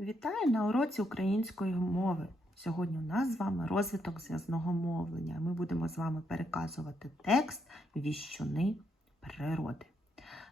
Вітаю на уроці української мови. Сьогодні у нас з вами розвиток зв'язного мовлення. Ми будемо з вами переказувати текст віщуни природи.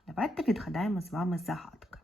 Давайте відгадаємо з вами загадки.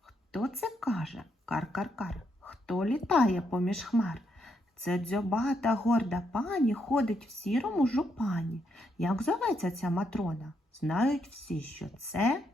Хто це каже? Кар-кар-кар. Хто літає поміж хмар? Це дзьобата горда пані ходить в сірому жупані. Як зоветься ця матрона? Знають всі, що це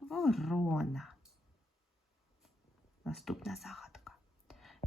ворона. Наступна загадка.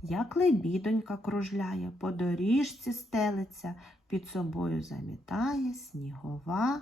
Як лебідонька кружляє, по доріжці стелиться, під собою замітає снігова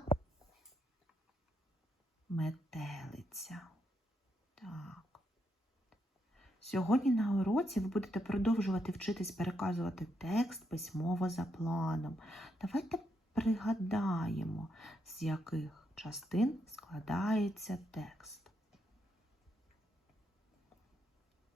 метелиця. Так. Сьогодні на уроці ви будете продовжувати вчитись переказувати текст письмово за планом. Давайте пригадаємо, з яких частин складається текст.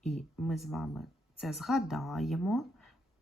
І ми з вами це згадаємо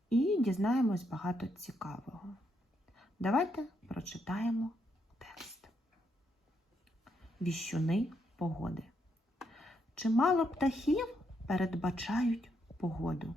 і дізнаємось багато цікавого. Давайте прочитаємо текст. Віщуни погоди. Чимало птахів передбачають погоду.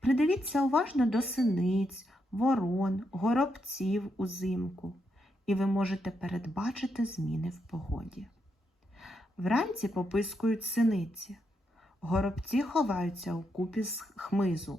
Придивіться уважно до синиць, ворон, горобців узимку, і ви можете передбачити зміни в погоді. Вранці попискують синиці. Горобці ховаються у купі з хмизу,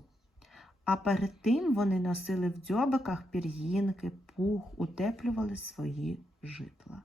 а перед тим вони носили в дзьобиках пір'їнки, пух, утеплювали свої житла.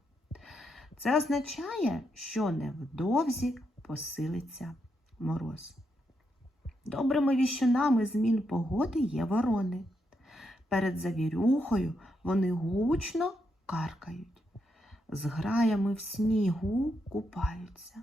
Це означає, що невдовзі посилиться мороз. Добрими віщунами змін погоди є ворони. Перед завірюхою вони гучно каркають, з граями в снігу купаються.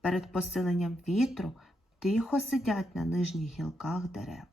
Перед посиленням вітру тихо сидять на нижніх гілках дерев,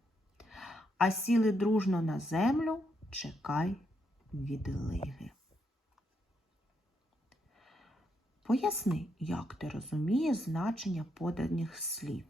а сіли дружно на землю чекай відлиги. Поясни, як ти розумієш значення поданих слів.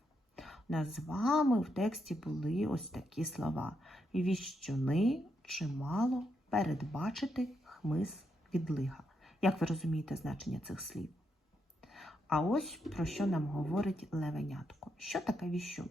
У з вами в тексті були ось такі слова: віщуни, чимало, передбачити, хмиз, відлига. Як ви розумієте значення цих слів? А ось про що нам говорить левенятко. Що таке віщун?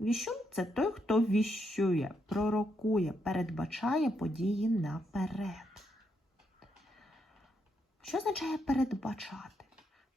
Віщун це той, хто віщує, пророкує, передбачає події наперед. Що означає передбачати?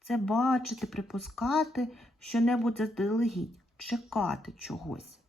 Це бачити, припускати що-небудь заздалегідь, чекати чогось.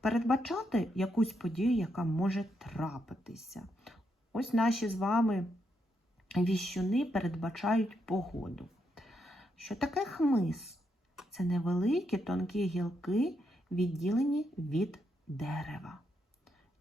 Передбачати якусь подію, яка може трапитися. Ось наші з вами віщуни передбачають погоду. Що таке хмиз? Це невеликі тонкі гілки, відділені від дерева.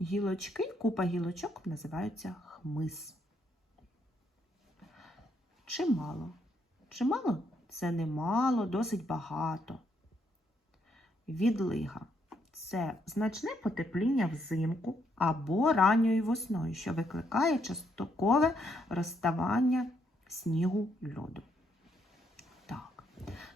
Гілочки, купа гілочок називаються хмиз. Чимало. Чимало це немало, досить багато. Відлига це значне потепління взимку або ранньою весною, що викликає часткове розставання снігу льоду.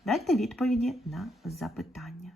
Дайте відповіді на запитання.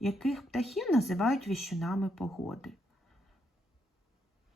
Яких птахів називають віщунами погоди?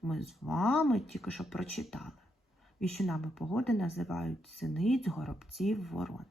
Ми з вами тільки що прочитали. Віщунами погоди називають синиць, горобців, ворон.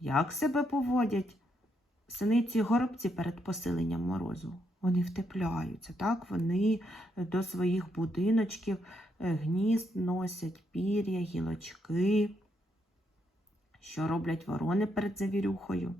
Як себе поводять синиці і горобці перед посиленням морозу? Вони втепляються, так? Вони до своїх будиночків е, гнізд носять пір'я, гілочки. Що роблять ворони перед завірюхою?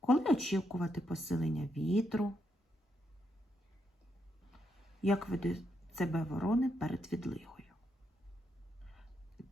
Коли очікувати посилення вітру? Як ведуть себе ворони перед відлигою?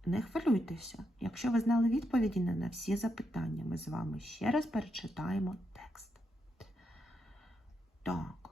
Не хвилюйтеся, якщо ви знали відповіді на всі запитання, ми з вами ще раз перечитаємо текст. Так,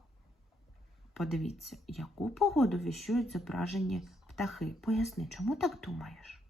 подивіться, яку погоду віщують зображені птахи. Поясни, чому так думаєш?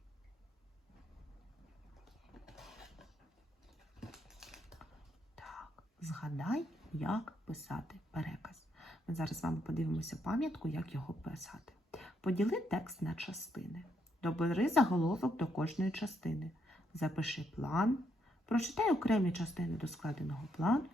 Так, згадай, як писати переказ. Ми зараз з вами подивимося пам'ятку, як його писати. Поділи текст на частини. Добери заголовок до кожної частини. Запиши план. Прочитай окремі частини до складеного плану.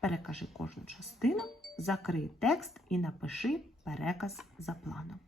Перекажи кожну частину, закрий текст і напиши переказ за планом.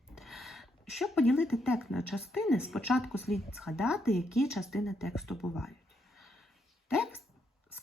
Щоб поділити текст на частини, спочатку слід згадати, які частини тексту бувають.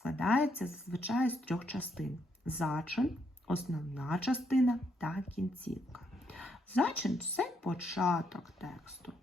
Складається зазвичай з трьох частин: зачин, основна частина та кінцівка. Зачин це початок тексту.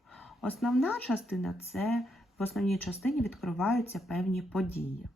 Основна частина це в основній частині відкриваються певні події.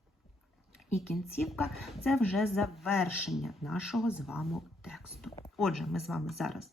І кінцівка це вже завершення нашого з вами тексту. Отже, ми з вами зараз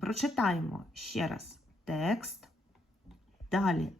прочитаємо ще раз текст. Далі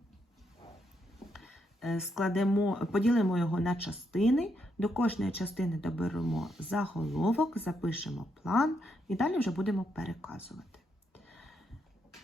складемо, поділимо його на частини. До кожної частини доберемо заголовок, запишемо план і далі вже будемо переказувати.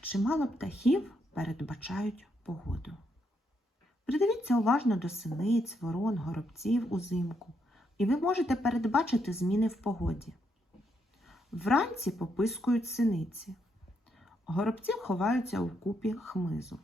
Чимало птахів передбачають погоду. Придивіться уважно до синиць, ворон, горобців узимку, і ви можете передбачити зміни в погоді. Вранці попискують синиці. Горобці ховаються у купі хмизу.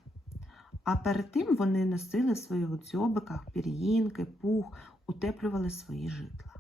А перед тим вони носили в своїх дзьобиках пір'їнки, пух, утеплювали свої житла.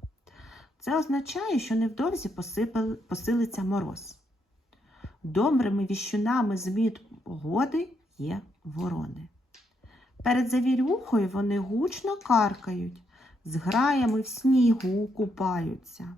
Це означає, що невдовзі посилиться мороз. Добрими віщунами зміт погоди є ворони. Перед завірюхою вони гучно каркають, з граями в снігу купаються.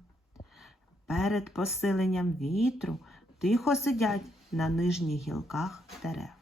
Перед посиленням вітру тихо сидять на нижніх гілках дерев.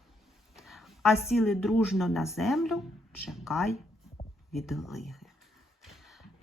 А сіли дружно на землю, чекай відлиги.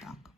Так.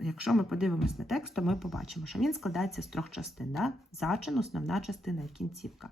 Якщо ми подивимось на текст, то ми побачимо, що він складається з трьох частин. Да? Зачин, основна частина і кінцівка.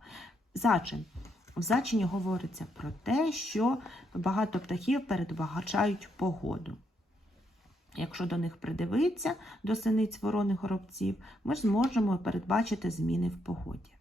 Зачин. В зачині говориться про те, що багато птахів передбачають погоду. Якщо до них придивитися, до синиць ворони горобців, ми ж зможемо передбачити зміни в погоді.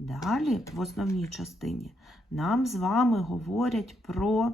Далі, в основній частині, нам з вами говорять про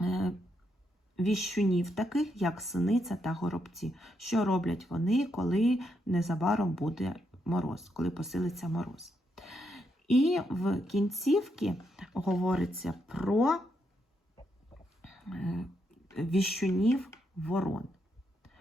е, віщунів, таких як синиця та горобці. Що роблять вони, коли незабаром буде мороз, коли посилиться мороз. І в кінцівці говориться про е, віщунів ворон.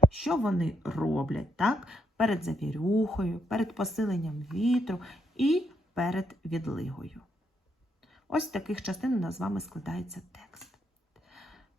Що вони роблять так? перед завірюхою, перед посиленням вітру і перед відлигою. Ось таких частин у нас з вами складається текст.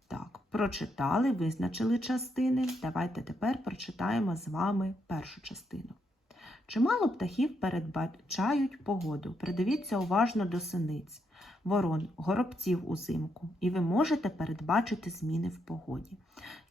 Так, прочитали, визначили частини. Давайте тепер прочитаємо з вами першу частину. Чимало птахів передбачають погоду. Придивіться уважно до синиць, ворон, горобців узимку, і ви можете передбачити зміни в погоді.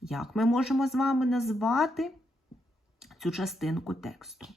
Як ми можемо з вами назвати цю частинку тексту?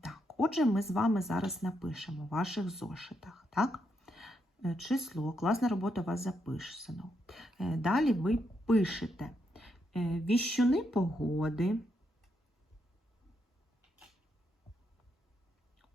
Так, отже, ми з вами зараз напишемо в ваших зошитах, так? Е, Число, класна робота у вас записано. Е, Далі ви пишете е, віщуни погоди,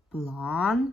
план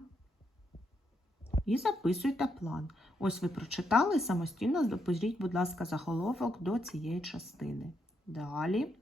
і записуйте план. Ось ви прочитали самостійно, допишіть, будь ласка, заголовок до цієї частини. Далі.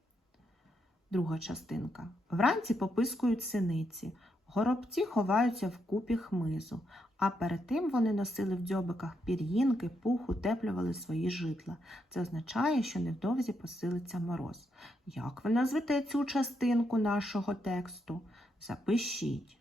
Друга частинка. Вранці попискують синиці. Горобці ховаються в купі хмизу, а перед тим вони носили в дзьобиках пір'їнки, пух, утеплювали свої житла. Це означає, що невдовзі посилиться мороз. Як ви назвете цю частинку нашого тексту? Запишіть.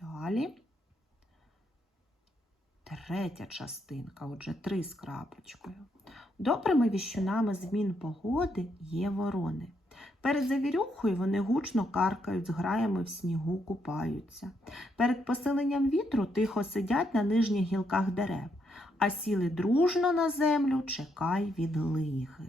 Далі. Третя частинка, отже, три з крапочкою. Добрими віщунами змін погоди є ворони. Перед завірюхою вони гучно каркають, з граями в снігу купаються. Перед поселенням вітру тихо сидять на нижніх гілках дерев, а сіли дружно на землю, чекай відлиги.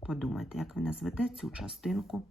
Подумайте, як ви назвете цю частинку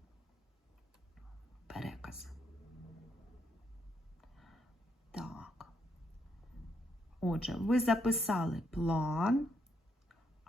переказу. Так. Отже, ви записали план.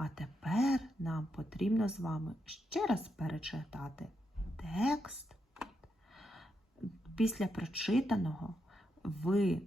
А тепер нам потрібно з вами ще раз перечитати текст. Після прочитаного ви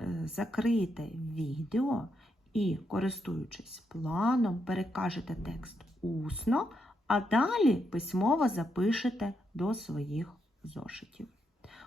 е, закриєте відео і, користуючись планом, перекажете текст усно, а далі письмово запишете до своїх зошитів.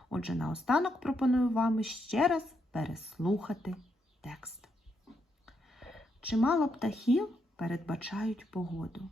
Отже, наостанок пропоную вам ще раз переслухати текст. Чимало птахів передбачають погоду.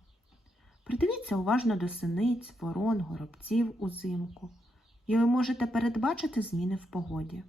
Придивіться уважно до синиць, ворон, горобців узимку, і ви можете передбачити зміни в погоді.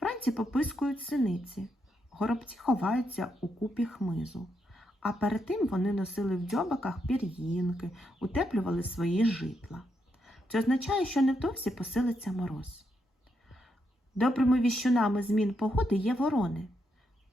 Вранці попискують синиці, горобці ховаються у купі хмизу, а перед тим вони носили в дзьобаках пір'їнки, утеплювали свої житла. Це означає, що невдовзі посилиться мороз. Добрими віщунами змін погоди є ворони.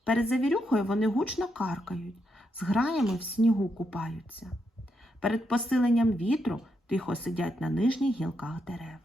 Перед завірюхою вони гучно каркають, з граями в снігу купаються. Перед посиленням вітру тихо сидять на нижніх гілках дерев,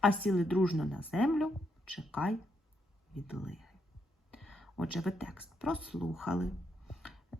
а сіли дружно на землю, чекай відлиги. Отже, ви текст прослухали.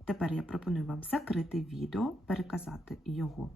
Тепер я пропоную вам закрити відео, переказати його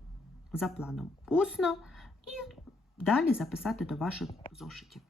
за планом усно і далі записати до ваших зошитів.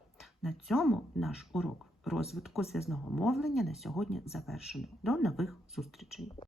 На цьому наш урок розвитку зв'язного мовлення на сьогодні завершено. До нових зустрічей!